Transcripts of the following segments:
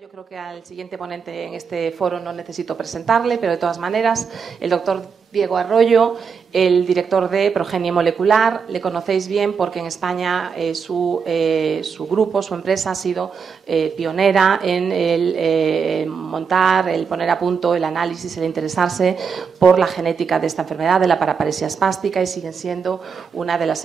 Yo creo que al siguiente ponente en este foro no necesito presentarle, pero de todas maneras, el doctor Diego Arroyo, el director de Progenie Molecular. Le conocéis bien porque en España eh, su, eh, su, grupo, su empresa ha sido eh, pionera en el montar, el poner a punto el análisis, el interesarse por la genética de esta enfermedad, de la paraparesia espástica, y siguen siendo una de las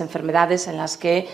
enfermedades en las que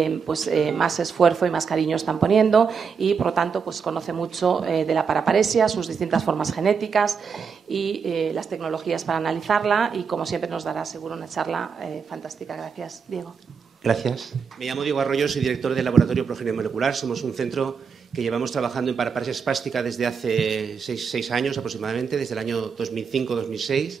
pues, más esfuerzo y más cariño están poniendo y, por lo tanto, pues, conoce mucho de la paraparesia, sus distintas formas genéticas y las tecnologías para analizarla y, como siempre, nos dará seguro una charla eh, fantástica. Gracias, Diego. Gracias. Me llamo Diego Arroyo, soy director del Laboratorio Progenia Molecular. Somos un centro que llevamos trabajando en paraparesia espástica desde hace seis, años aproximadamente, desde el año 2005-2006.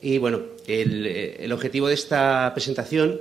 Y bueno, el, objetivo de esta presentación,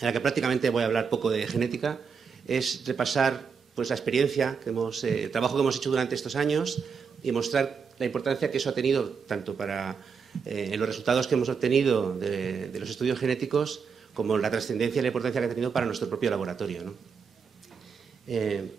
en la que prácticamente voy a hablar poco de genética, es repasar pues, la experiencia, que hemos, eh, el trabajo que hemos hecho durante estos años y mostrar la importancia que eso ha tenido tanto para eh, en los resultados que hemos obtenido de, los estudios genéticos como la trascendencia y la importancia que ha tenido para nuestro propio laboratorio. Eh,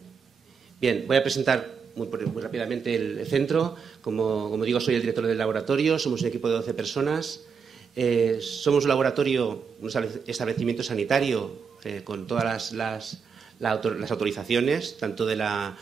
bien, voy a presentar muy, rápidamente el, centro. Como, digo, soy el director del laboratorio, somos un equipo de 12 personas. Eh, somos un laboratorio, un establecimiento sanitario con todas las, autorizaciones, tanto de la,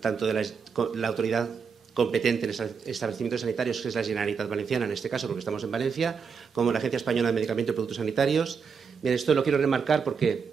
tanto de la autoridad competente en establecimientos sanitarios, que es la Generalitat Valenciana, en este caso, porque estamos en Valencia, como la Agencia Española de Medicamentos y Productos Sanitarios. Bien, esto lo quiero remarcar porque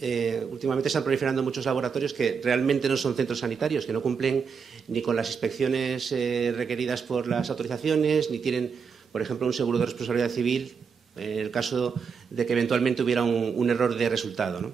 eh, últimamente están proliferando muchos laboratorios que realmente no son centros sanitarios, que no cumplen ni con las inspecciones eh, requeridas por las autorizaciones, ni tienen, por ejemplo, un seguro de responsabilidad civil en el caso de que eventualmente hubiera un, un error de resultado. ¿no?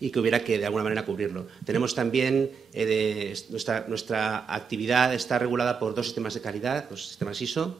Y que hubiera que de alguna manera cubrirlo. Tenemos también eh, nuestra, actividad está regulada por dos sistemas de calidad, dos sistemas ISO.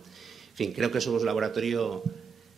En fin, creo que somos un laboratorio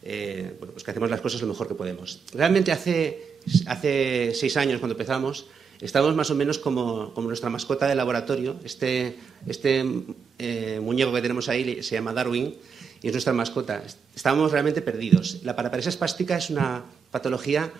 eh, pues que hacemos las cosas lo mejor que podemos. Realmente hace, hace seis años, cuando empezamos, estábamos más o menos como, nuestra mascota de laboratorio. Este, este eh, muñeco que tenemos ahí se llama Darwin y es nuestra mascota. Estábamos realmente perdidos. La paraparesia espástica es una patología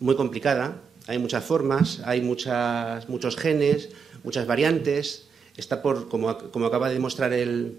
muy complicada hay muchas formas, hay muchas, muchos genes, muchas variantes. Está por, como, acaba de demostrar el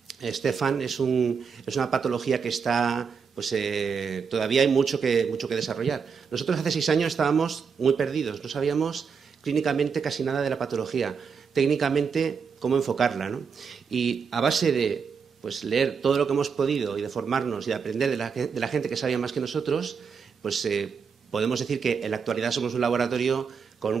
Stefan, es una patología que está, pues eh, todavía hay mucho que, mucho que desarrollar. Nosotros hace seis años estábamos muy perdidos, no sabíamos clínicamente casi nada de la patología, técnicamente cómo enfocarla. ¿no? Y a base de pues, leer todo lo que hemos podido y de formarnos y de aprender de la, de la gente que sabía más que nosotros, pues eh, podemos decir que en la actualidad somos un laboratorio con un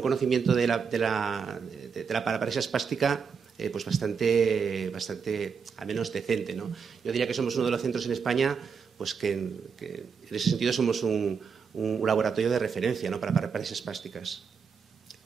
conocimiento de la, de la, de, la paraparesia espástica eh, pues bastante, bastante, al menos decente. ¿no? Yo diría que somos uno de los centros en España pues que, en ese sentido somos un, laboratorio de referencia ¿no? para paraparesias espásticas.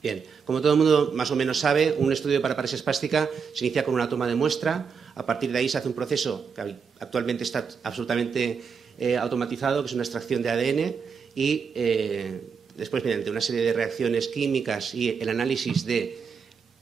Bien, como todo el mundo más o menos sabe, un estudio de paraparesia espástica se inicia con una toma de muestra, a partir de ahí se hace un proceso que actualmente está absolutamente eh, automatizado, que es una extracción de ADN, y eh, después, mediante una serie de reacciones químicas y el análisis de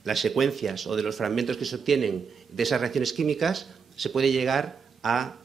las secuencias o de los fragmentos que se obtienen de esas reacciones químicas, se puede llegar a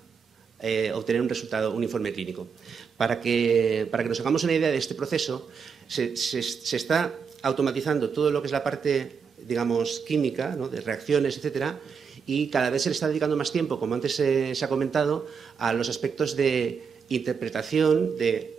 eh, obtener un resultado, un informe clínico. Para que, para que nos hagamos una idea de este proceso, se, está automatizando todo lo que es la parte, digamos, química, de reacciones, etcétera, y cada vez se le está dedicando más tiempo, como antes se ha comentado, a los aspectos de interpretación, de eh, eh, eh,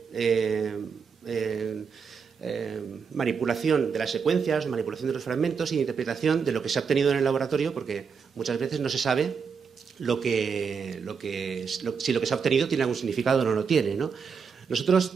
manipulación de las secuencias, manipulación de los fragmentos y interpretación de lo que se ha obtenido en el laboratorio, porque muchas veces no se sabe si lo que se ha obtenido tiene algún significado o no lo tiene. Nosotros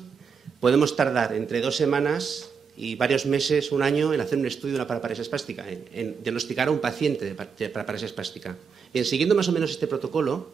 podemos tardar entre dos semanas y varios meses, un año, en hacer un estudio de una paraparesia espástica, en, diagnosticar a un paciente de paraparesia espástica. Bien, siguiendo más o menos este protocolo,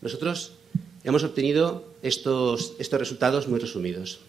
nosotros hemos obtenido estos, estos resultados muy resumidos.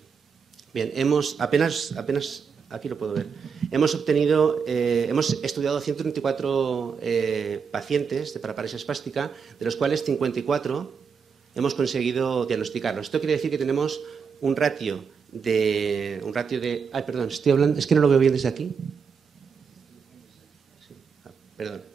Bien, hemos apenas, apenas aquí lo puedo ver. Hemos obtenido, eh, hemos estudiado 134 eh, pacientes de paraparesia espástica, de los cuales 54 hemos conseguido diagnosticarlos. Esto quiere decir que tenemos un ratio de, un ratio de, ay, perdón, estoy hablando, es que no lo veo bien desde aquí. Ah, perdón.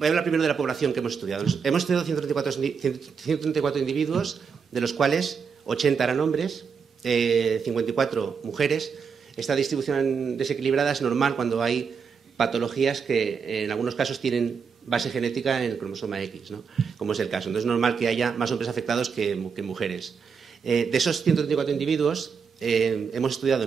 Voy a hablar primero de la población que hemos estudiado. Hemos estudiado 134, individuos, de los cuales 80 eran hombres, 54 eh, mujeres. Esta distribución desequilibrada es normal cuando hay patologías que en algunos casos tienen base genética en el cromosoma X, ¿no? como es el caso. Entonces es normal que haya más hombres afectados que, mujeres. Eh, de esos 134 individuos, eh, hemos estudiado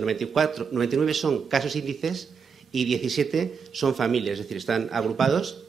94, 99 son casos índices y 17 son familias, es decir, están agrupados.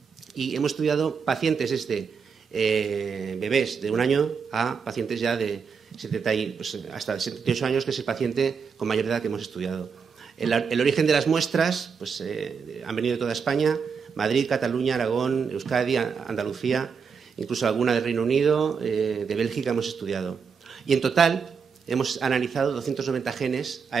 Y hemos estudiado pacientes desde eh, bebés de un año a pacientes ya de 70 pues, hasta 78 años, que es el paciente con mayor edad que hemos estudiado. El, origen de las muestras pues, eh, han venido de toda España, Madrid, Cataluña, Aragón, Euskadi, Andalucía, incluso alguna del Reino Unido, eh, de Bélgica hemos estudiado. Y en total hemos analizado 290 genes a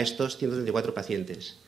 estos 134 pacientes.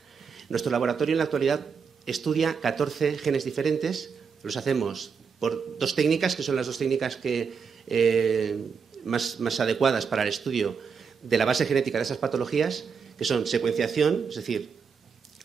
Nuestro laboratorio en la actualidad estudia 14 genes diferentes. Los hacemos por dos técnicas, que son las dos técnicas que, eh, más, adecuadas para el estudio de la base genética de esas patologías que son secuenciación, es decir,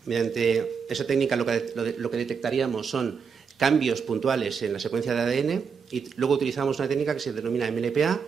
mediante esa técnica lo que, detectaríamos son cambios puntuales en la secuencia de ADN y luego utilizamos una técnica que se denomina MLPA,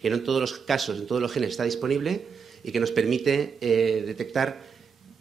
que no en todos los casos, en todos los genes está disponible y que nos permite eh, detectar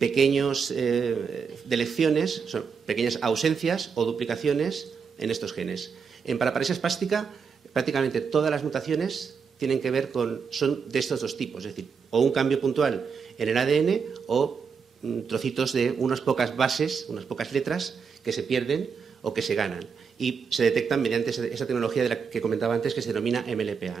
pequeños eh, delecciones, pequeñas ausencias o duplicaciones en estos genes. En paraparesia espástica, prácticamente todas las mutaciones tienen que ver con, son de estos dos tipos, es decir, o un cambio puntual en el ADN o mm, trocitos de unas pocas bases, unas pocas letras que se pierden o que se ganan. Y se detectan mediante esa tecnología de la que comentaba antes que se denomina MLPA.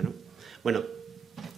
Bueno,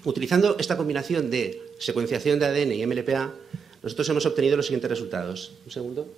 utilizando esta combinación de secuenciación de ADN y MLPA, nosotros hemos obtenido los siguientes resultados. Un segundo.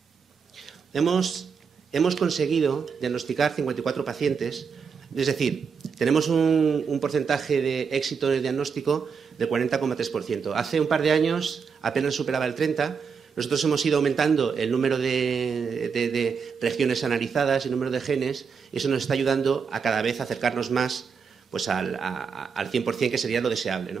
Hemos, hemos conseguido diagnosticar 54 pacientes, es decir, tenemos un, porcentaje de éxito en el diagnóstico del 40,3%. Hace un par de años apenas superaba el 30%. Nosotros hemos ido aumentando el número de, regiones analizadas el número de genes y eso nos está ayudando a cada vez acercarnos más pues, al, 100%, que sería lo deseable.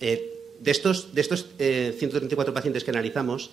Eh, de estos, de estos 134 eh, pacientes que analizamos,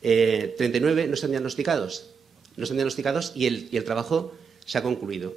39 eh, no están diagnosticados. No están diagnosticados y el trabajo se ha concluido.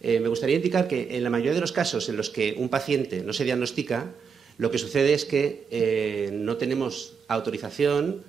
Eh, me gustaría indicar que en la mayoría de los casos en los que un paciente no se diagnostica, lo que sucede es que eh, no tenemos autorización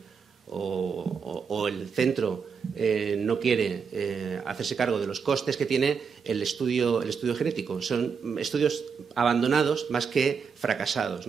o, el centro eh, no quiere hacerse cargo de los costes que tiene el estudio, el estudio genético. Son estudios abandonados más que fracasados.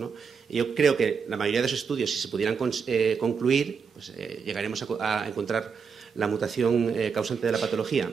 Yo creo que la mayoría de esos estudios, si se pudieran concluir, pues, llegaremos a, a, encontrar la mutación causante de la patología.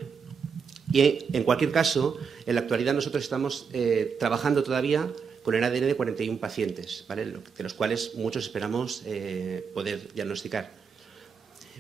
Y en cualquier caso, en la actualidad nosotros estamos eh, trabajando todavía con el ADN de 41 pacientes, de los cuales muchos esperamos eh, poder diagnosticar.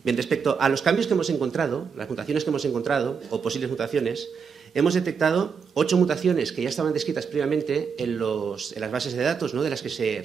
Bien, respecto a los cambios que hemos encontrado, las mutaciones que hemos encontrado, o posibles mutaciones, hemos detectado ocho mutaciones que ya estaban descritas previamente en, las bases de datos de las que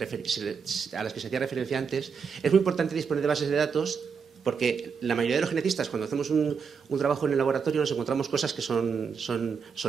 a las que se hacía referencia antes. Es muy importante disponer de bases de datos porque la mayoría de los genetistas, cuando hacemos un, trabajo en el laboratorio, nos encontramos cosas que son,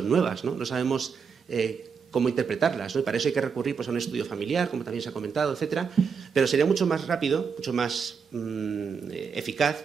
nuevas, ¿no? sabemos eh, cómo interpretarlas, para eso hay que recurrir pues, a un estudio familiar, como también se ha comentado, etcétera. Pero sería mucho más rápido, mucho más mm, eficaz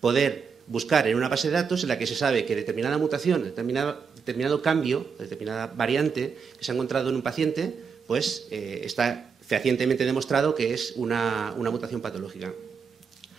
poder buscar en una base de datos en la que se sabe que determinada mutación, determinado cambio, determinada variante que se ha encontrado en un paciente, pues eh, está fehacientemente demostrado que es una mutación patológica.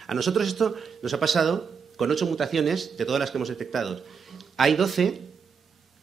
A nosotros esto nos ha pasado con ocho mutaciones de todas las que hemos detectado. Hay doce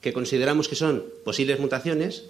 que consideramos que son posibles mutaciones.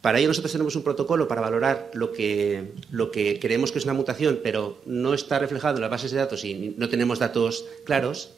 Para ello nosotros tenemos un protocolo para valorar lo que, lo que creemos que es una mutación, pero no está reflejado en las bases de datos y no tenemos datos claros.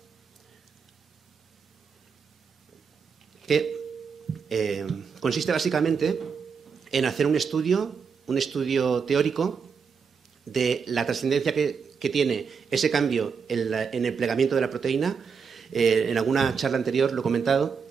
Que eh, consiste básicamente en hacer un estudio, un estudio teórico de la trascendencia que que tiene ese cambio en, el plegamiento de la proteína. Eh, en alguna charla anterior lo he comentado,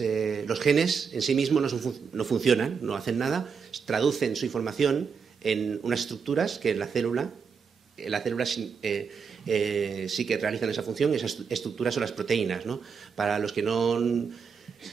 eh, los genes en sí mismos no, funcionan, no hacen nada, traducen su información en unas estructuras que en la célula, en la célula eh, sí que realizan esa función, esas estructuras son las proteínas. Para los que no...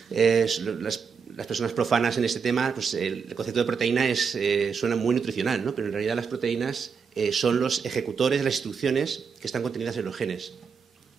Las, personas profanas en este tema, pues el, concepto de proteína es, suena muy nutricional, ¿no? pero en realidad las proteínas eh, son los ejecutores de las instrucciones que están contenidas en los genes.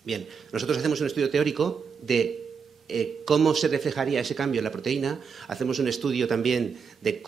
Bien, nosotros hacemos un estudio teórico de eh, cómo se reflejaría ese cambio en la proteína, hacemos un estudio también de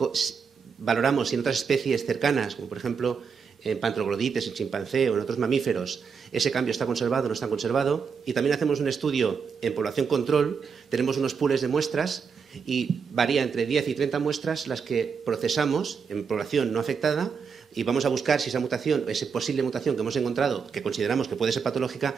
valoramos si en otras especies cercanas, como por ejemplo en pantroglodites, en chimpancé o en otros mamíferos, ese cambio está conservado o no está conservado. Y también hacemos un estudio en población control, tenemos unos pools de muestras y varía entre 10 y 30 muestras las que procesamos en población no afectada y vamos a buscar si esa mutación, esa posible mutación que hemos encontrado, que consideramos que puede ser patológica,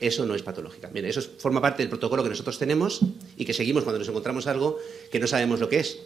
eso no es patológica. Bien, eso forma parte del protocolo que nosotros tenemos y que seguimos cuando nos encontramos algo que no sabemos lo que es.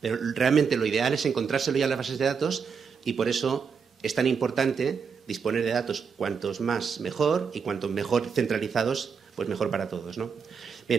Pero realmente lo ideal es encontrárselo ya en las bases de datos y por eso es tan importante disponer de datos cuantos más mejor y cuanto mejor centralizados, pues mejor para todos. ¿no?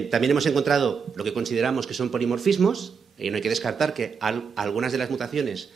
También hemos encontrado lo que consideramos que son polimorfismos, y no hay que descartar que algunas de las mutaciones,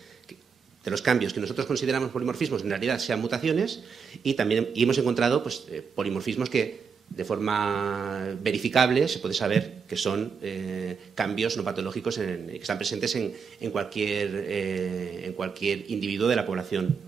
de los cambios que nosotros consideramos polimorfismos, en realidad sean mutaciones, y también hemos encontrado pues, eh, polimorfismos que de forma verificable se puede saber que son eh, cambios no patológicos que están presentes en, cualquier, eh, en cualquier individuo de la población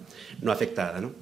no afectada. ¿no?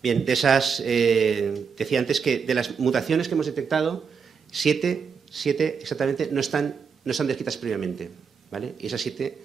Bien, de esas, decía antes que de las mutaciones que hemos detectado, Siete, siete exactamente no están, no están descritas previamente. ¿vale? Y esas siete,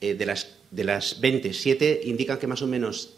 eh, de, las, de las 20, siete indican que más o menos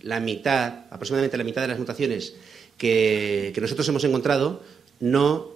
la mitad, aproximadamente la mitad de las mutaciones que, nosotros hemos encontrado no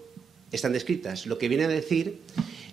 están descritas. Lo que viene a decir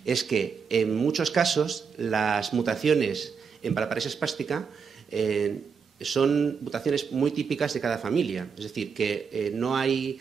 es que en muchos casos las mutaciones en paraparesia espástica eh, son mutaciones muy típicas de cada familia. Es decir, que eh, no hay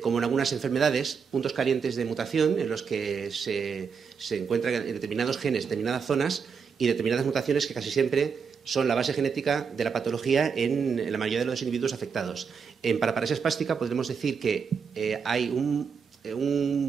como en algunas enfermedades, puntos calientes de mutación en los que se, encuentran en determinados genes, determinadas zonas y determinadas mutaciones que casi siempre son la base genética de la patología en, la mayoría de los individuos afectados. En paraparesia espástica podemos decir que eh, hay un,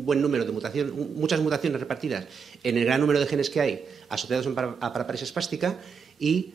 buen número de mutaciones, muchas mutaciones repartidas en el gran número de genes que hay asociados a paraparesia espástica y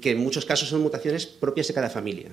que en muchos casos son mutaciones propias de cada familia.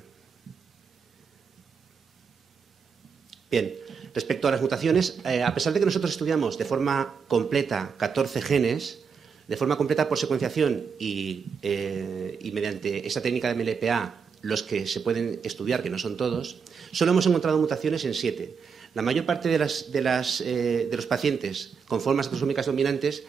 Bien, respecto a las mutaciones, eh, a pesar de que nosotros estudiamos de forma completa 14 genes, de forma completa por secuenciación eh, y, mediante esa técnica de MLPA, los que se pueden estudiar, que no son todos, solo hemos encontrado mutaciones en siete. La mayor parte de, eh, los pacientes con formas autosómicas dominantes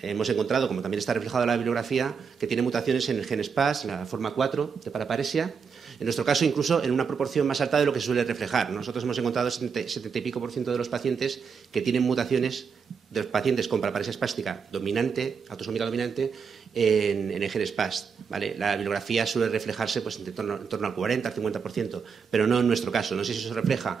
hemos encontrado, como también está reflejado en la bibliografía, que tienen mutaciones en el gen SPAS, la forma 4 de paraparesia, en nuestro caso, incluso en una proporción más alta de lo que suele reflejar. Nosotros hemos encontrado 70 y pico por ciento de los pacientes que tienen mutaciones de los pacientes con paraparesia espástica dominante, autosómica dominante, en, el gen SPAS. La bibliografía suele reflejarse pues, en, torno, al 40, al 50%, pero no en nuestro caso. No sé si eso refleja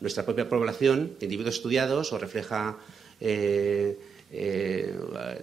nuestra propia población de individuos estudiados o refleja eh, eh,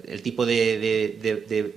el tipo de,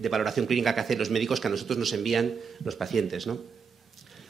de, valoración clínica que hacen los médicos que a nosotros nos envían los pacientes. ¿no?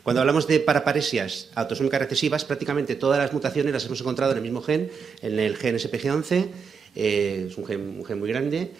Cuando hablamos de paraparesias autosómicas recesivas, prácticamente todas las mutaciones las hemos encontrado en el mismo gen, en el gen SPG11, eh, es un gen, muy grande,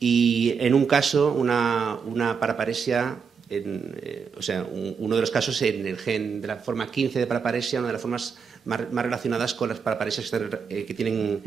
y en un caso, una, paraparesia, eh, o sea, uno de los casos en el gen de la forma 15 de paraparesia, una de las formas más, relacionadas con las paraparesias que, eh, tienen,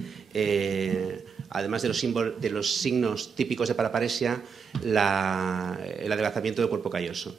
además de los, de los signos típicos de paraparesia, el adelgazamiento del cuerpo calloso.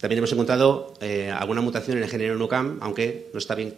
También hemos encontrado eh, alguna mutación en el género NUCAM, aunque no está bien.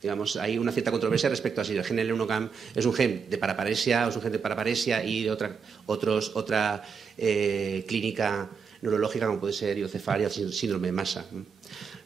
Digamos, hay una cierta controversia respecto a si el gen NUCAM es un gen de paraparesia o es un gen de paraparesia y de otra, otros, otra eh, clínica neurológica como puede ser hidrocefalia o síndrome de masa.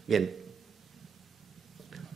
Bien.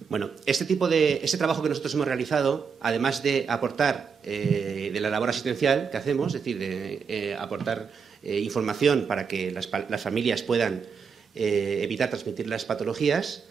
Bueno, este tipo de este trabajo que nosotros hemos realizado, además de aportar eh, de la labor asistencial que hacemos, es decir, de aportar información para que las, las familias puedan eh, evitar transmitir las patologías,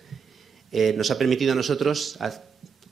eh, nos ha permitido a nosotros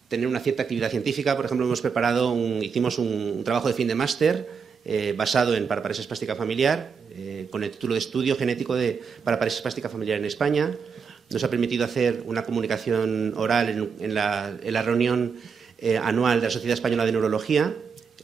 tener una cierta actividad científica. Por ejemplo, hemos preparado, hicimos un, trabajo de fin de máster eh, basado en paraparesia espástica familiar, con el título de Estudio Genético de Paraparesia espástica familiar en España. Nos ha permitido hacer una comunicación oral en, la, en la, reunión anual de la Sociedad Española de Neurología,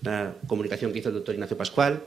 la comunicación que hizo el doctor Ignacio Pascual.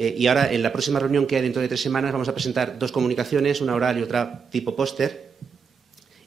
Eh, y ahora, en la próxima reunión que hay dentro de tres semanas, vamos a presentar dos comunicaciones, una oral y otra tipo póster.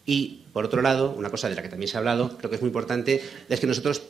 Y, por otro lado, una cosa de la que también se ha hablado, creo que es muy importante, es que nosotros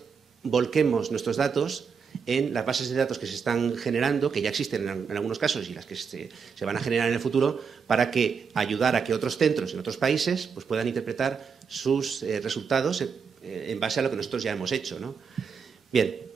volquemos nuestros datos en las bases de datos que se están generando, que ya existen en, algunos casos y las que se, van a generar en el futuro, para que ayudar a que otros centros en otros países pues, puedan interpretar sus eh, resultados eh, en, base a lo que nosotros ya hemos hecho. ¿no? Bien,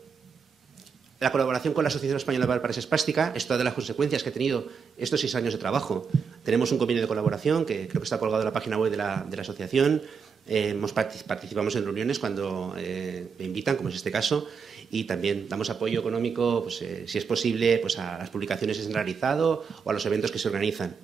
la colaboración con la Asociación Española para Paraparesia Espástica es todas las consecuencias que ha tenido estos seis años de trabajo. Tenemos un convenio de colaboración que creo que está colgado en la página web de la, asociación. Eh, participamos en reuniones cuando eh, me invitan, como es este caso, y también damos apoyo económico, pues, eh, si es posible, pues a las publicaciones descentralizado o a los eventos que se organizan.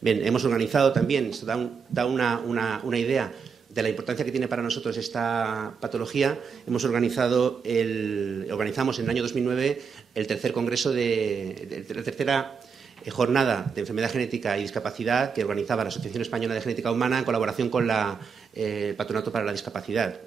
Bien, hemos organizado también, esto da, una, idea de la importancia que tiene para nosotros esta patología, hemos organizado el, organizamos en el año 2009 el tercer congreso de, la tercera eh, jornada de enfermedad genética y discapacidad que organizaba la Asociación Española de Genética Humana en colaboración con la, eh, el Patronato para la Discapacidad.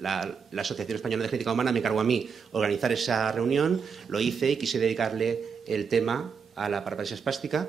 la, Asociación Española de Genética Humana me encargó a mí organizar esa reunión, lo hice y quise dedicarle el tema a la paraparesia espástica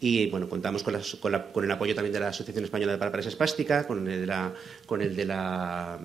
y bueno, contamos con, con, el apoyo también de la Asociación Española de Paraparesia Espástica, con el de la, con la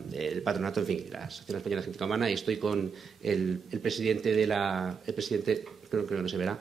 patronato, en fin, la Asociación Española de Genética Humana y estoy con el, presidente de la el presidente creo que no se verá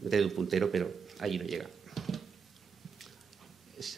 me de un puntero, pero allí no llega.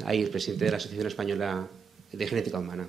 ahí el presidente de la Asociación Española de Genética Humana.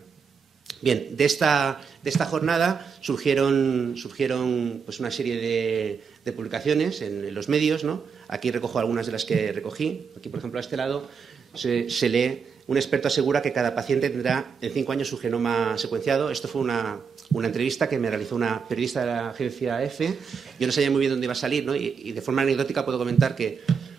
Bien, de esta, de esta jornada surgieron, surgieron pues una serie de, publicaciones en, los medios. ¿no? Aquí recojo algunas de las que recogí. Aquí, por ejemplo, a este lado se, lee un experto asegura que cada paciente tendrá en cinco años su genoma secuenciado. Esto fue una, una entrevista que me realizó una periodista de la agencia EFE. Yo no sabía muy bien dónde iba a salir, ¿no? y, de forma anecdótica puedo comentar que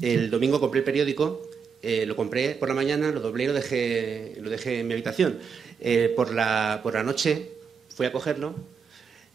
el domingo compré el periódico, eh, lo compré por la mañana, lo doblé y lo dejé, lo dejé en mi habitación. Eh, por, la, por la noche fui a cogerlo.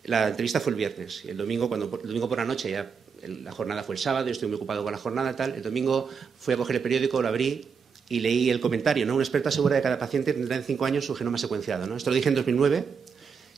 La entrevista fue el viernes. El domingo, cuando, el domingo por la noche, ya la jornada fue el sábado, yo estoy muy ocupado con la jornada tal. El domingo fui a coger el periódico, lo abrí y leí el comentario. ¿no? Un experto asegura que cada paciente tendrá en cinco años su genoma secuenciado. ¿no? Esto lo dije en 2009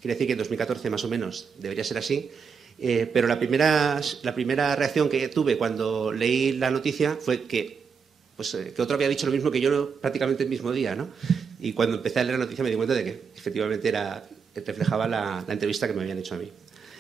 Quiere decir que en 2014 más o menos debería ser así. Eh, pero la primera, la primera reacción que tuve cuando leí la noticia fue que, pues, eh, que otro había dicho lo mismo que yo prácticamente el mismo día. ¿no? Y cuando empecé a leer la noticia me di cuenta de que efectivamente era, reflejaba la, entrevista que me habían hecho a mí.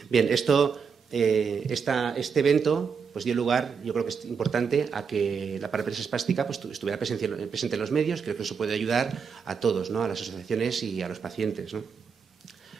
Bien, esto, eh, este evento pues dio lugar, yo creo que es importante, a que la paraparesia espástica pues, estuviera presente, en los medios. Creo que eso puede ayudar a todos, ¿no? a las asociaciones y a los pacientes. ¿no?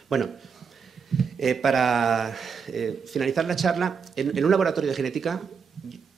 Bueno, eh, para eh, finalizar la charla, en, un laboratorio de genética,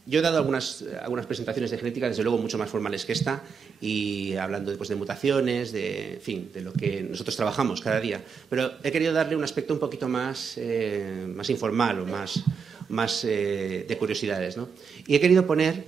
yo he dado algunas, algunas, presentaciones de genética, desde luego mucho más formales que esta, y hablando después de mutaciones, de, fin, de lo que nosotros trabajamos cada día. Pero he querido darle un aspecto un poquito más, eh, informal o más, más de curiosidades. ¿no? Y he querido poner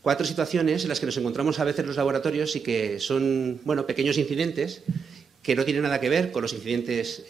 cuatro situaciones en las que nos encontramos a veces en los laboratorios y que son bueno, pequeños incidentes que no tiene nada que ver con los incidentes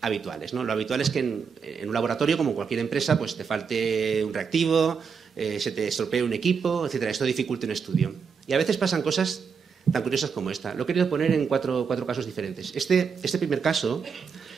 habituales. Lo habitual es que en, un laboratorio, como cualquier empresa, pues te falte un reactivo, eh, se te estropee un equipo, etcétera. Esto dificulte un estudio. Y a veces pasan cosas tan curiosas como esta. Lo he querido poner en cuatro, cuatro casos diferentes. Este, este primer caso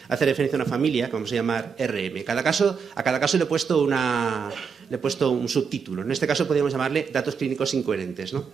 hace referencia a una familia que vamos a llamar RM. Cada caso, a cada caso le he puesto, una, le he puesto un subtítulo. En este caso podríamos llamarle datos clínicos incoherentes. ¿no?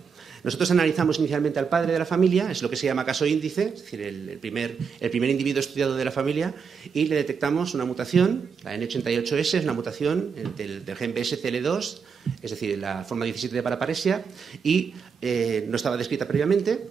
Nosotros analizamos inicialmente al padre de la familia, es lo que se llama caso índice, es decir, el, primer, el primer, individuo estudiado de la familia, y le detectamos una mutación, la N88S, es una mutación del, gen BSCL2, es decir, la forma 17 de paraparesia, y eh, no estaba descrita previamente,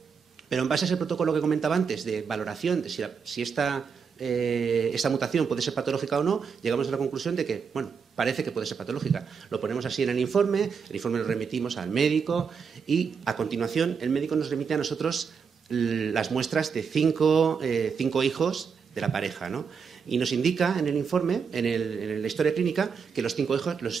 pero en base a ese protocolo que comentaba antes de valoración de si, esta eh, esa mutación puede ser patológica o no, llegamos a la conclusión de que, bueno, parece que puede ser patológica. Lo ponemos así en el informe, el informe lo remitimos al médico y a continuación el médico nos remite a nosotros las muestras de cinco, eh, hijos de la pareja, ¿no? Y nos indica en el informe, en, la historia clínica, que los cinco hijos, los,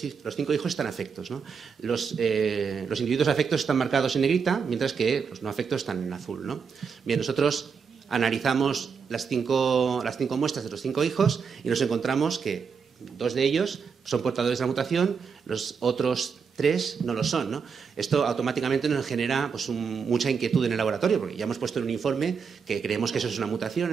cinco hijos están afectos. ¿no? Los, eh, los, individuos afectos están marcados en negrita, mientras que los no afectos están en azul. ¿no? Bien, nosotros analizamos las cinco, las cinco muestras de los cinco hijos y nos encontramos que dos de ellos son portadores de la mutación, los otros tres no lo son. ¿no? Esto automáticamente nos genera pues, mucha inquietud en el laboratorio, porque ya hemos puesto en un informe que creemos que eso es una mutación,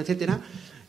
etcétera,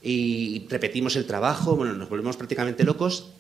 y repetimos el trabajo, bueno, nos volvemos prácticamente locos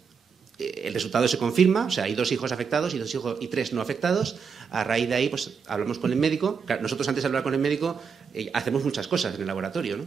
eh, el resultado se confirma, o sea, hay dos hijos afectados y, dos hijos, y tres no afectados. A raíz de ahí, pues hablamos con el médico. Nosotros antes de hablar con el médico eh, hacemos muchas cosas en el laboratorio, ¿no?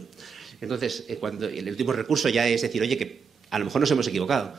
Entonces, eh, cuando el último recurso ya es decir, oye, que a lo mejor nos hemos equivocado.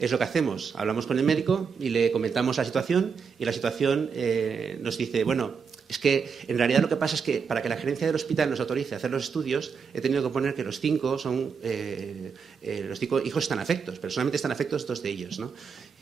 Es lo que hacemos. Hablamos con el médico y le comentamos la situación y la situación eh, nos dice, bueno, es que en realidad lo que pasa es que para que la gerencia del hospital nos autorice a hacer los estudios, he tenido que poner que los cinco son eh, eh, los cinco hijos están afectos, pero solamente están afectos dos de ellos, ¿no?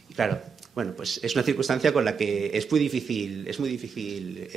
Y claro, bueno, pues es una circunstancia con la que es muy difícil, es muy difícil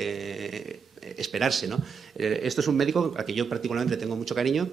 esperarse, ¿no? esto es un médico a que yo particularmente tengo mucho cariño,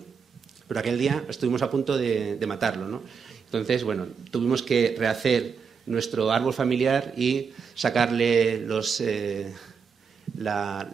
pero aquel día estuvimos a punto de, de matarlo, ¿no? Entonces, bueno, tuvimos que rehacer nuestro árbol familiar y sacarle eh,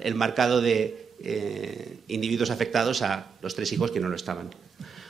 el marcado de eh, individuos afectados a los tres hijos que no lo estaban.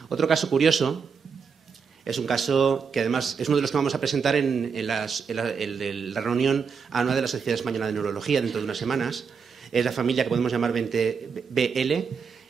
Otro caso curioso es un caso que además es uno de los que vamos a presentar en, la, reunión anual de la Sociedad Española de Neurología dentro de unas semanas. Es la familia que podemos llamar BL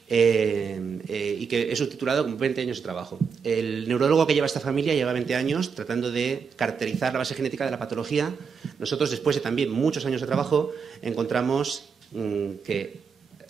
eh, eh, y que es subtitulado como 20 años de trabajo. El neurólogo que lleva esta familia lleva 20 años tratando de caracterizar la base genética de la patología. Nosotros, después de también muchos años de trabajo, encontramos mm, que,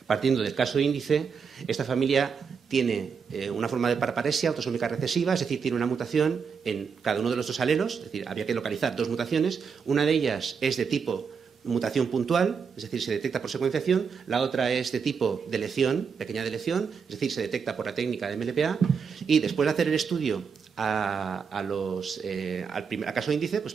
partiendo del caso índice, esta familia tiene eh, una forma de paraparesia autosómica recesiva, es decir, tiene una mutación en cada uno de los dos alelos, es decir, había que localizar dos mutaciones. Una de ellas es de tipo mutación puntual, es decir, se detecta por secuenciación, la otra es de tipo de lección, pequeña lección, es decir, se detecta por la técnica de MLPA, y después de hacer el estudio a, los, eh, al primer, caso índice, pues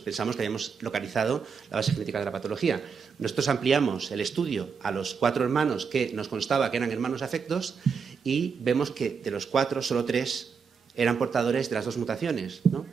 pensamos que habíamos localizado la base genética de la patología. Nosotros ampliamos el estudio a los cuatro hermanos que nos constaba que eran hermanos afectos y vemos que de los cuatro, solo tres eran portadores de las dos mutaciones. ¿no?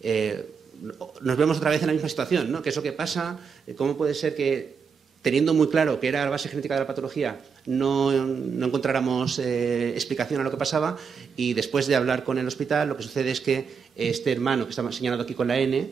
Eh, nos vemos otra vez en la misma situación, ¿no? ¿Qué es lo que pasa? ¿Cómo puede ser que, teniendo muy claro que era la base genética de la patología, no, encontráramos eh, explicación a lo que pasaba? Y después de hablar con el hospital, lo que sucede es que este hermano que está señalado aquí con la N,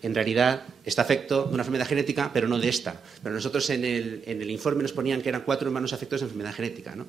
en realidad está afecto de una enfermedad genética, pero no de esta. Pero nosotros en el, informe nos ponían que eran cuatro hermanos afectos de enfermedad genética. ¿no?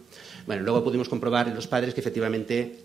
Bueno, luego pudimos comprobar en los padres que efectivamente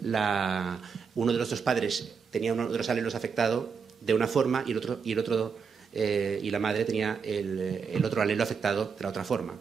uno de los dos padres tenía uno de los alelos afectado de una forma y el otro, y el otro eh, y la madre tenía el, otro alelo afectado de la otra forma.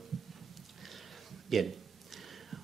Bien.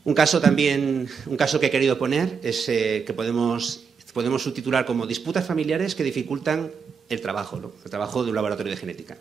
Un caso también, un caso que he querido poner es eh, que podemos, podemos subtitular como disputas familiares que dificultan el trabajo, el trabajo de un laboratorio de genética.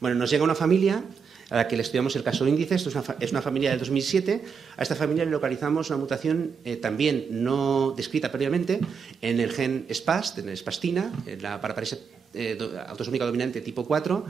Bueno, nos llega una familia a la que le estudiamos el caso índice, esto es una, familia del 2007, a esta familia le localizamos una mutación eh, también no descrita previamente en el gen SPAS, en espastina, en la paraparesia eh, autosómica dominante tipo 4,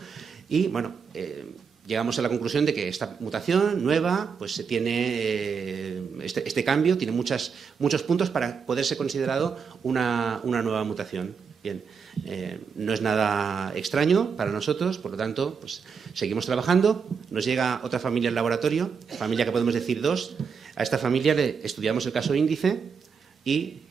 y bueno, eh, llegamos a la conclusión de que esta mutación nueva, pues se tiene este, este, cambio tiene muchas, muchos puntos para poder ser considerado una, una nueva mutación. Bien. Eh, no es nada extraño para nosotros, por lo tanto, pues seguimos trabajando. Nos llega otra familia al laboratorio, familia que podemos decir dos. A esta familia le estudiamos el caso índice y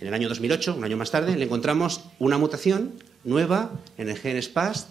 en el año 2008, un año más tarde, le encontramos una mutación nueva en el gen SPAS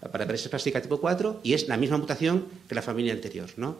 para paredes espástica tipo 4 y es la misma mutación que la familia anterior. ¿no?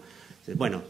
Bueno,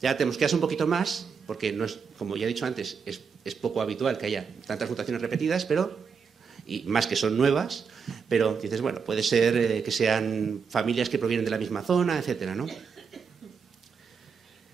ya tenemos que hacer un poquito más, porque no es, como ya he dicho antes, es, es poco habitual que haya tantas mutaciones repetidas, pero y más que son nuevas, pero dices, bueno, puede ser eh, que sean familias que provienen de la misma zona, etcétera, ¿no?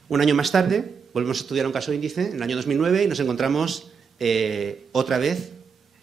Un año más tarde, volvemos a estudiar un caso índice, en el año 2009, y nos encontramos eh, otra vez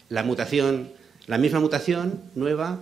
la mutación, la misma mutación nueva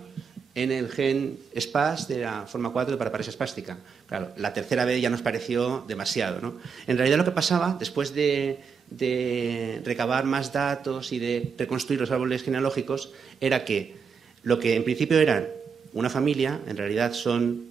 en el gen SPAS de la forma 4 de paraparesia espástica. Claro, la tercera vez ya nos pareció demasiado, ¿no? En realidad lo que pasaba, después de de recabar más datos y de reconstruir los árboles genealógicos era que lo que en principio eran una familia, en realidad son,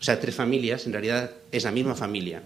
o sea, tres familias, en realidad es la misma familia.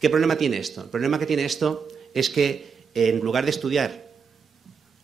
¿Qué problema tiene esto? El problema que tiene esto es que en lugar de estudiar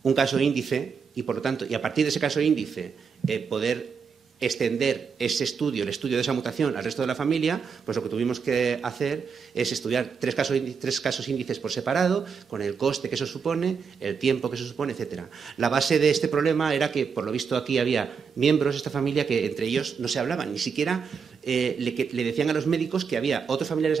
un caso índice y por lo tanto, y a partir de ese caso índice, eh, poder extender ese estudio, el estudio de esa mutación al resto de la familia, pues lo que tuvimos que hacer es estudiar tres casos, tres casos índices por separado, con el coste que eso supone, el tiempo que eso supone, etcétera. La base de este problema era que, por lo visto, aquí había miembros de esta familia que entre ellos no se hablaban, ni siquiera eh, le, decían a los médicos que había otros familiares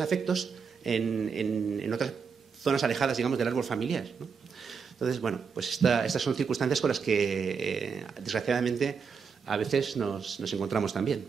afectos en, otras zonas alejadas, digamos, del árbol familiar. Entonces, bueno, pues estas son circunstancias con las que, eh, desgraciadamente, a veces nos, encontramos también.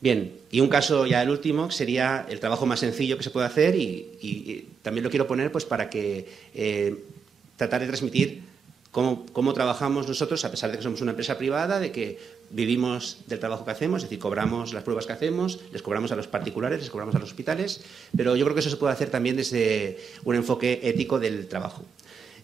Bien, y un caso ya el último sería el trabajo más sencillo que se puede hacer y, también lo quiero poner pues para que eh, tratar de transmitir cómo, cómo, trabajamos nosotros, a pesar de que somos una empresa privada, de que vivimos del trabajo que hacemos, es decir, cobramos las pruebas que hacemos, les cobramos a los particulares, les cobramos a los hospitales, pero yo creo que eso se puede hacer también desde un enfoque ético del trabajo.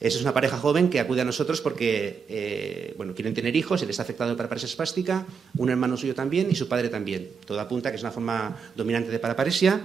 Esa es una pareja joven que acude a nosotros porque eh, bueno, quieren tener hijos, él está afectado de paraparesia espástica, un hermano suyo también y su padre también. Todo apunta que es una forma dominante de paraparesia.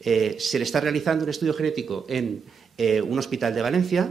Eh, se le está realizando un estudio genético en eh, un hospital de Valencia.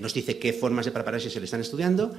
nos dice qué formas de paraparesia se le están estudiando.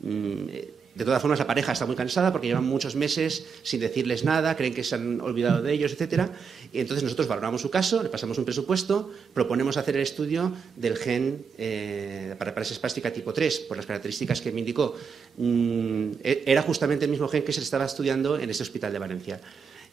Mm, de todas formas, la pareja está muy cansada porque llevan muchos meses sin decirles nada, creen que se han olvidado de ellos, etcétera. Y entonces nosotros valoramos su caso, le pasamos un presupuesto, proponemos hacer el estudio del gen eh, para paraparesia espástica tipo 3, por las características que me indicó. Mm, e-, era justamente el mismo gen que se estaba estudiando en este hospital de Valencia.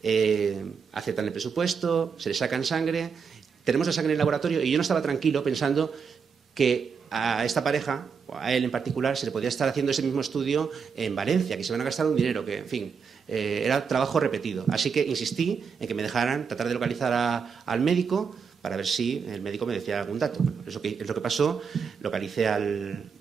Eh, aceptan el presupuesto, se le sacan sangre, tenemos la sangre en el laboratorio y yo no estaba tranquilo pensando que a esta pareja, o a él en particular, se le podía estar haciendo ese mismo estudio en Valencia, que se van a gastar un dinero, que, en fin, eh, era trabajo repetido. Así que insistí en que me dejaran tratar de localizar al médico para ver si el médico me decía algún dato. eso es lo que pasó. Localicé al,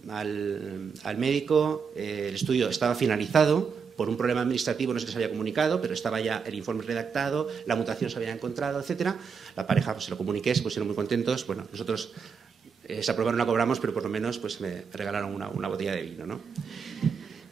médico, eh, el estudio estaba finalizado, por un problema administrativo no se les había comunicado, pero estaba ya el informe redactado, la mutación se había encontrado, etcétera. La pareja pues, se lo comuniqué, se pusieron muy contentos. Bueno, nosotros eh, esa prueba no la cobramos, pero por lo menos pues, me regalaron una, botella de vino. ¿no?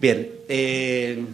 Bien, eh,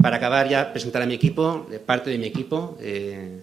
para acabar ya, presentar a mi equipo, parte de mi equipo. Eh,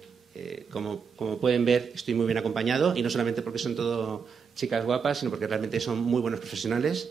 como, como, pueden ver, estoy muy bien acompañado y no solamente porque son todo chicas guapas, sino porque realmente son muy buenos profesionales.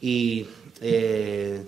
Y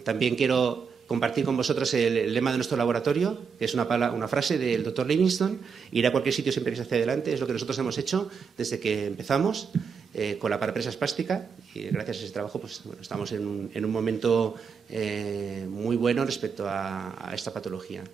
también quiero compartir con vosotros el, lema de nuestro laboratorio, que es una, una frase del doctor Livingston, ir a cualquier sitio siempre que se hace adelante, es lo que nosotros hemos hecho desde que empezamos eh, con la parapresa espástica y gracias a ese trabajo pues, estamos en un, momento eh, muy bueno respecto a, esta patología.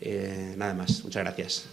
Eh, nada más, muchas gracias.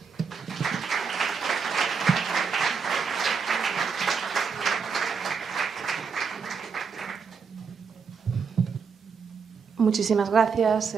Muchísimas gracias,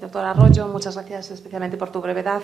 doctor Arroyo. Muchas gracias especialmente por tu brevedad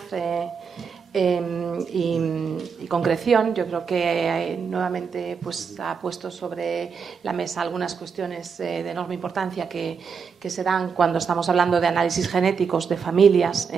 eh, em, y, concreción. Yo creo que eh, nuevamente pues, ha puesto sobre la mesa algunas cuestiones de enorme importancia que, se dan cuando estamos hablando de análisis genéticos de familias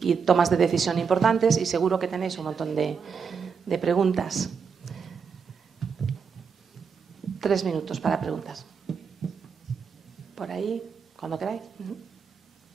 y tomas de decisión importantes. Y seguro que tenéis un montón de, de preguntas. Tres minutos para preguntas. Por ahí. Cuando queráis.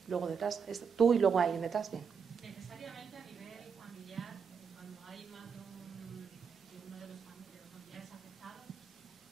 Luego detrás, tú y luego alguien detrás, bien. Necesariamente a nivel familiar, cuando hay más de, uno de los familiares afectados,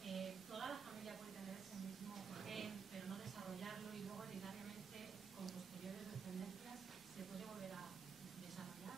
eh, toda la familia puede tener ese mismo gen, pero no desarrollarlo y luego hereditariamente con posteriores descendencias se puede volver a desarrollar.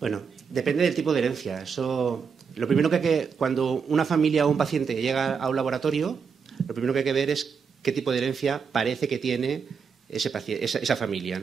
Bueno, depende del tipo de herencia. Eso, lo primero que hay que, cuando una familia o un paciente llega a un laboratorio, lo primero que hay que ver es qué tipo de herencia parece que tiene esa, familia.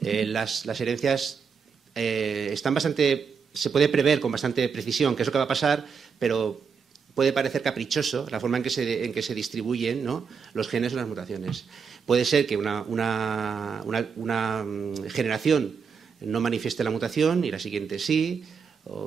Eh, las, herencias eh, están bastante, se puede prever con bastante precisión qué es lo que va a pasar, pero puede parecer caprichoso la forma en que se, en que se distribuyen los genes o las mutaciones. Puede ser que una, mm, generación no manifieste la mutación y la siguiente sí,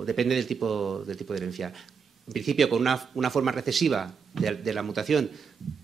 depende del tipo, del tipo de herencia. En principio, con una, forma recesiva de, la mutación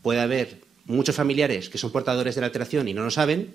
puede haber muchos familiares que son portadores de la alteración y no lo saben,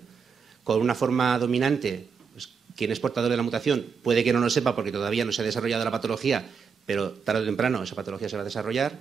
con una forma dominante, pues, quien es portador de la mutación puede que no lo sepa porque todavía no se ha desarrollado la patología, pero tarde o temprano esa patología se va a desarrollar,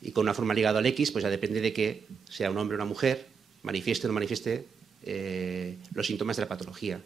y con una forma ligada al X, pues ya depende de que sea un hombre o una mujer, manifieste o no manifieste eh, los síntomas de la patología.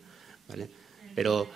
¿Vale? Pero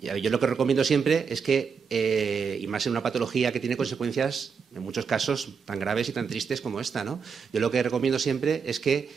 Yo lo que recomiendo siempre es que, eh, y más en una patología que tiene consecuencias, en muchos casos, tan graves y tan tristes como esta, ¿no? Yo lo que recomiendo siempre es que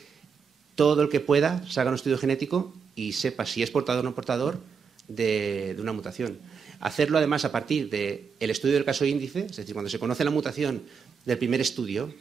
todo el que pueda se haga un estudio genético y sepa si es portador o no portador de, una mutación. Hacerlo además a partir del estudio del caso índice, es decir, cuando se conoce la mutación del primer estudio,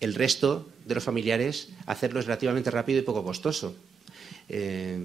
el resto de los familiares hacerlo es relativamente rápido y poco costoso. Eh,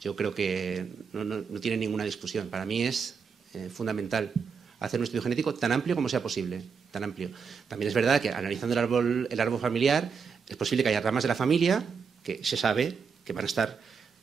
yo creo que no, tiene ninguna discusión. Para mí es eh, fundamental hacer un estudio genético tan amplio como sea posible, tan amplio. También es verdad que analizando el árbol, el árbol familiar es posible que haya ramas de la familia que se sabe que van a estar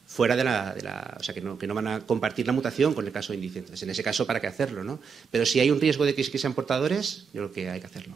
fuera de la, de la o sea, que no, que no, van a compartir la mutación con el caso índice. Entonces, en ese caso, ¿para qué hacerlo? ¿no? Pero si hay un riesgo de que, que sean portadores, yo creo que hay que hacerlo.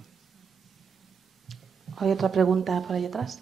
¿Hay otra pregunta por ahí atrás?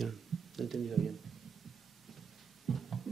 No he entendido bien.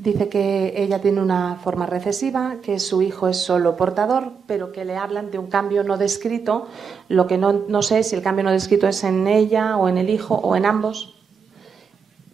Dice que ella tiene una forma recesiva, que su hijo es solo portador, pero que le hablan de un cambio no descrito. Lo que no, no sé si el cambio no descrito es en ella o en el hijo o en ambos.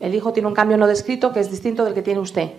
El hijo tiene un cambio no descrito que es distinto del que tiene usted.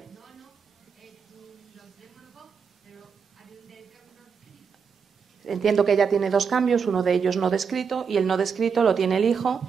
Entiendo que ella tiene dos cambios, uno de ellos no descrito y el no descrito lo tiene el hijo.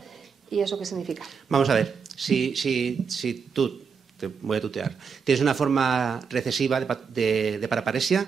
¿Y eso qué significa? Vamos a ver, si, si, si tú, te voy a tutear, tienes una forma recesiva de, paraparesia,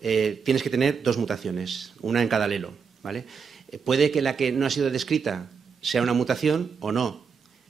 eh, tienes que tener dos mutaciones, una en cada alelo. ¿vale? Eh, puede que la que no ha sido descrita sea una mutación o no.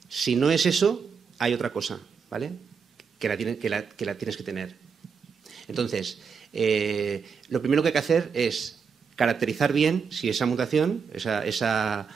Si no es eso, hay otra cosa, ¿vale? Que la, tienes que tener. Entonces, eh, lo primero que hay que hacer es caracterizar bien si esa mutación, esa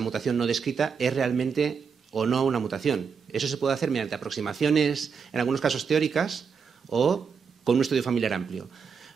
mutación no descrita, es realmente o no una mutación. Eso se puede hacer mediante aproximaciones, en algunos casos teóricas, o con un estudio familiar amplio.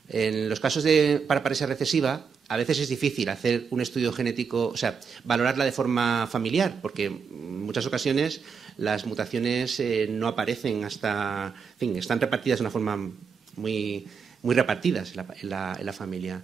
En los casos de paraparesia recesiva, a veces es difícil hacer un estudio genético, o sea, valorarla de forma familiar, porque en muchas ocasiones las mutaciones eh, no aparecen hasta, en fin, están repartidas de una forma muy, muy repartidas en la, en la, familia.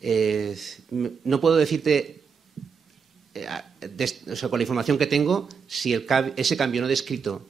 Eh, no puedo decirte de, o sea, con la información que tengo, si el, ese cambio no descrito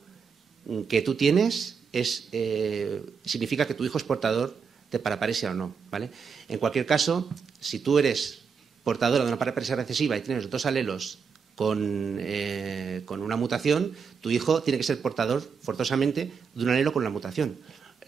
que tú tienes es, eh, significa que tu hijo es portador de paraparesia o no. ¿vale? En cualquier caso, si tú eres portadora de una paraparesia recesiva y tienes dos alelos con, eh, con, una mutación, tu hijo tiene que ser portador forzosamente de un alelo con la mutación.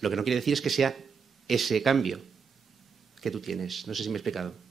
Lo que no quiere decir es que sea ese cambio que tú tienes. No sé si me he explicado.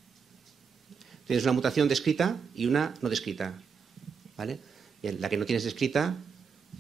Tienes una mutación descrita y una no descrita. ¿vale? La que no tienes descrita,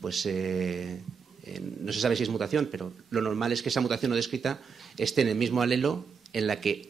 pues eh, eh, no se sabe si es mutación, pero lo normal es que esa mutación no descrita esté en el mismo alelo en la que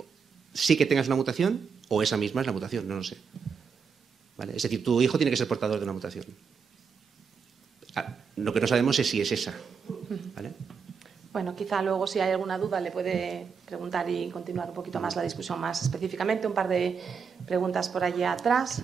sí que tengas una mutación o esa misma es la mutación, no lo sé. ¿Vale? Es decir, tu hijo tiene que ser portador de una mutación. Ah, lo que no sabemos es si es esa. ¿vale? Bueno, quizá luego si hay alguna duda le puede preguntar y continuar un poquito más la discusión más específicamente. Un par de preguntas por allá atrás.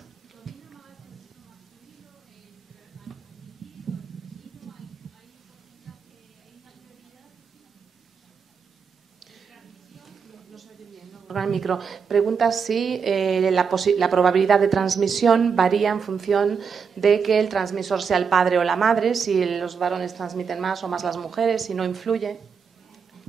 Pregunta si eh, la, la, probabilidad de transmisión varía en función de que el transmisor sea el padre o la madre, si los varones transmiten más o más las mujeres, si no influye.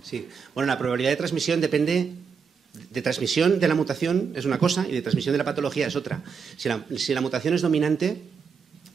Sí, bueno, la probabilidad de transmisión depende de transmisión de la mutación es una cosa y de transmisión de la patología es otra. Si la, si la mutación es dominante,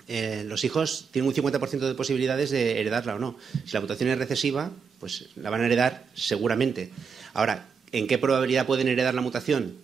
eh, los hijos tienen un 50% de posibilidades de heredarla o no. Si la mutación es recesiva, pues la van a heredar seguramente. Ahora, ¿en qué probabilidad pueden heredar la mutación?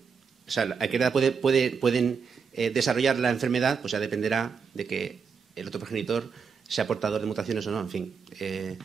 O sea, ¿a qué edad puede, puede, pueden eh, desarrollar la enfermedad? Pues ya dependerá de que el otro progenitor sea portador de mutaciones o no. En fin, eh,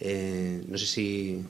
eh, no sé si,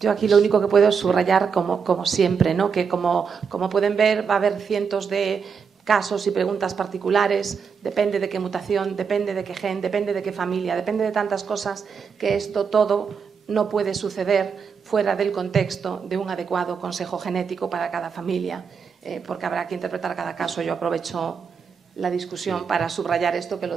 Yo aquí lo único que puedo subrayar, como, como siempre, ¿no? que como, como pueden ver, va a haber cientos de casos y preguntas particulares, depende de qué mutación, depende de qué gen, depende de qué familia, depende de tantas cosas, que esto todo no puede suceder fuera del contexto de un adecuado consejo genético para cada familia, eh, porque habrá que interpretar cada caso. Yo aprovecho la discusión para subrayar esto, que lo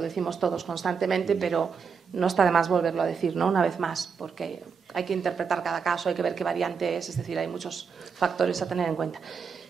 decimos todos constantemente, pero no está de más volverlo a decir, ¿no? Una vez más, porque hay que interpretar cada caso, hay que ver qué variante es, es decir, hay muchos factores a tener en cuenta.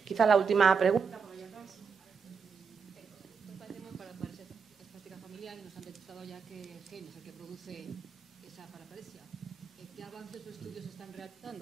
Quizá la última pregunta.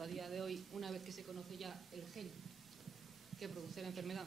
a día de hoy, una vez que se conoce ya el gen que produce la enfermedad?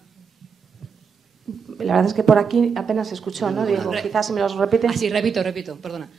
La verdad es que por aquí apenas se escuchó, ¿no, Diego? Quizás si me los repite. Ah, sí, repito, repito, perdona.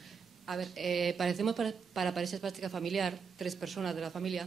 A ver, eh, parecemos para, para parecer plástica familiar, tres personas de la familia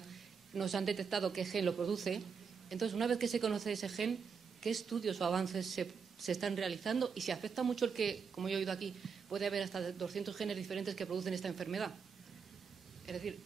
nos han detectado qué gen lo produce. Entonces, una vez que se conoce ese gen, ¿qué estudios o avances se, se están realizando? Y si afecta mucho el que, como yo he oído aquí, puede haber hasta 200 genes diferentes que producen esta enfermedad. Es decir,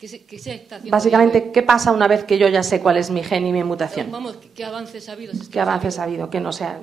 ¿qué se, qué se está haciendo? Básicamente, ¿qué pasa una vez que yo ya sé cuál es mi gen y mi mutación? Vamos, ¿qué avances ha habido? ¿Qué avances ha habido? Que no sea.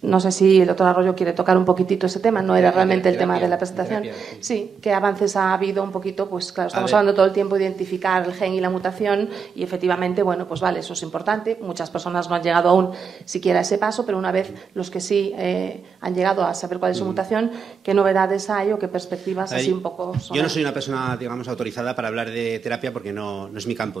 No sé si el doctor Arroyo quiere tocar un poquitito ese tema, no era realmente el terapia, tema de la presentación. terapia, Sí, ¿qué avances ha habido un poquito? Pues claro, estamos hablando todo el tiempo de identificar el gen y la mutación y efectivamente, bueno, pues vale, eso es importante. Muchas personas no han llegado aún siquiera a ese paso, pero una vez los que sí eh, han llegado a saber cuál es su mutación, ¿qué novedades hay o qué perspectivas ver, así un poco son? Yo no soy una persona, digamos, autorizada para hablar de terapia porque no, no es mi campo.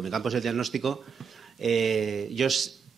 Mi campo es el diagnóstico. Eh, yo,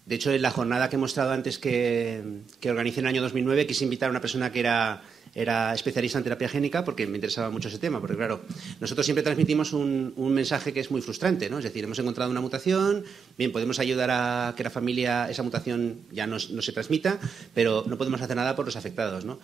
de hecho, en la jornada que he mostrado antes que, que organicé en el año 2009, quise invitar a una persona que era, era especialista en terapia génica porque me interesaba mucho ese tema. Porque, claro, nosotros siempre transmitimos un, un mensaje que es muy frustrante, ¿no? Es decir, hemos encontrado una mutación, bien, podemos ayudar a que la familia, esa mutación ya no, no se transmita, pero no podemos hacer nada por los afectados, ¿no?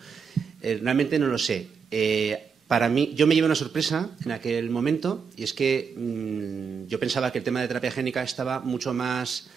Eh, realmente no lo sé. Eh, para mí, yo me llevé una sorpresa en aquel momento y es que mm, yo pensaba que el tema de terapia génica estaba mucho más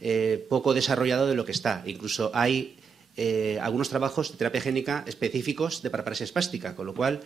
eh, poco desarrollado de lo que está. Incluso hay eh, algunos trabajos de terapia génica específicos de paraparesia espástica, con lo cual,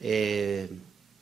eh,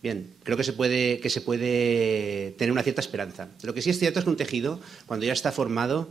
bien, creo que se, puede, que se puede tener una cierta esperanza. Lo que sí es cierto es que un tejido, cuando ya está formado,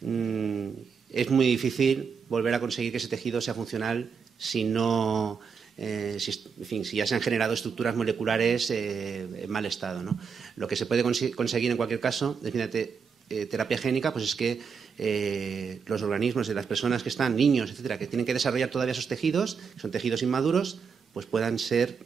mm, es muy difícil volver a conseguir que ese tejido sea funcional si no en fin, si ya se han generado estructuras moleculares eh, en mal estado. ¿no? Lo que se puede conseguir en cualquier caso, defínate, eh, terapia génica, pues es que eh, los organismos de las personas que están, niños, etcétera, que tienen que desarrollar todavía esos tejidos, que son tejidos inmaduros, pues puedan ser,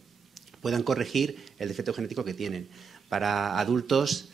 puedan corregir el defecto genético que tienen. Para adultos,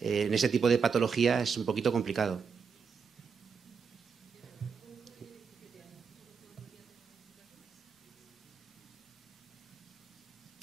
eh, en ese tipo de patología es un poquito complicado.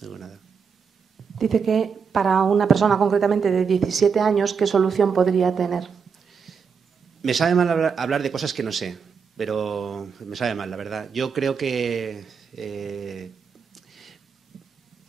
No nada. Dice que para una persona concretamente de 17 años, ¿qué solución podría tener? Me sabe mal hablar, de cosas que no sé, pero me sabe mal, la verdad. Yo creo que eh,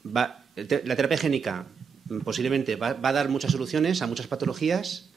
va- la terapia génica mm, posiblemente va, a dar muchas soluciones a muchas patologías,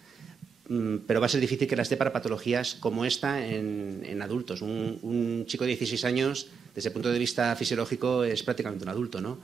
mm, pero va a ser difícil que las dé para patologías como esta en, en adultos. Un, un chico de 16 años, desde el punto de vista fisiológico, es prácticamente un adulto, ¿no?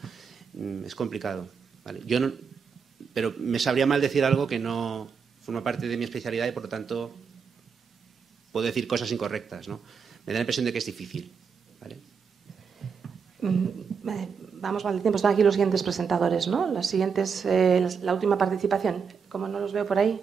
Mm, Es complicado. Yo no, pero me sabría mal decir algo que no forma parte de mi especialidad y, por lo tanto, puedo decir cosas incorrectas, ¿no? Me da la impresión de que es difícil, ¿vale? Mm, Vamos mal de tiempo. Están aquí los siguientes presentadores, ¿no? Las siguientes, eh, la última participación. Como no los veo por ahí.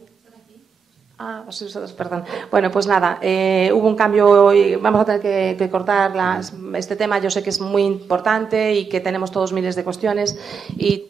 Ah, sí, perdón. Bueno, pues nada, eh, hubo un cambio y vamos a tener que, que cortar las- este tema. Yo sé que es muy importante y que tenemos todos miles de cuestiones y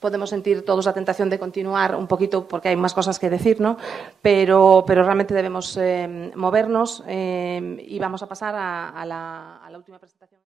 podemos sentir todos la tentación de continuar un poquito porque hay más cosas que decir, ¿no? Pero, pero realmente debemos eh, movernos eh, y vamos a pasar a- la- a la última presentación.